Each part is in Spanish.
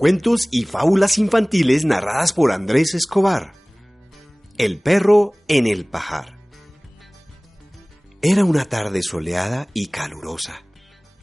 Cuentos y fábulas infantiles narradas por Andrés Escobar. El perro en el pajar. Era una tarde soleada y calurosa,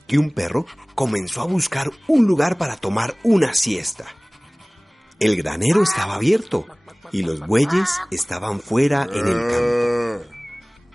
que un perro comenzó a buscar un lugar para tomar una siesta. El granero estaba abierto y los bueyes estaban fuera en el campo.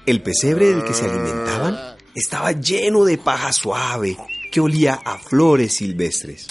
El pesebre del que se alimentaban estaba lleno de paja suave que olía a flores silvestres.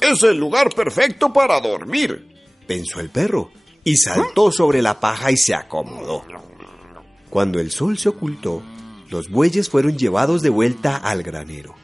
Es el lugar perfecto para dormir, pensó el perro, y saltó sobre la paja y se acomodó. Cuando el sol se ocultó, los bueyes fueron llevados de vuelta al granero.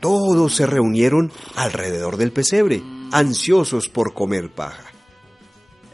Todos se reunieron alrededor del pesebre, ansiosos por comer paja.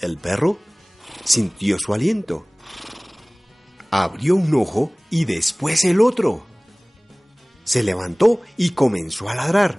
El perro sintió su aliento. Abrió un ojo y después el otro. Se levantó y comenzó a ladrar.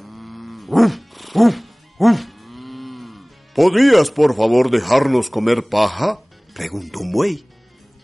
¿Podrías, por favor, dejarnos comer paja? preguntó un buey.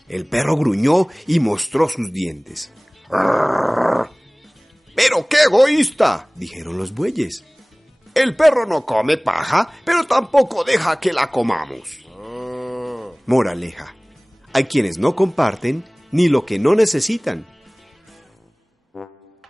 El perro gruñó y mostró sus dientes. ¡Pero qué egoísta! dijeron los bueyes. El perro no come paja, pero tampoco deja que la comamos. Moraleja. Hay quienes no comparten ni lo que no necesitan.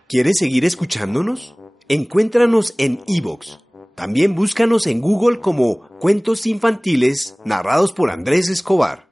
¿Quieres seguir escuchándonos? Encuéntranos en iVoox. También búscanos en Google como Cuentos Infantiles narrados por Andrés Escobar.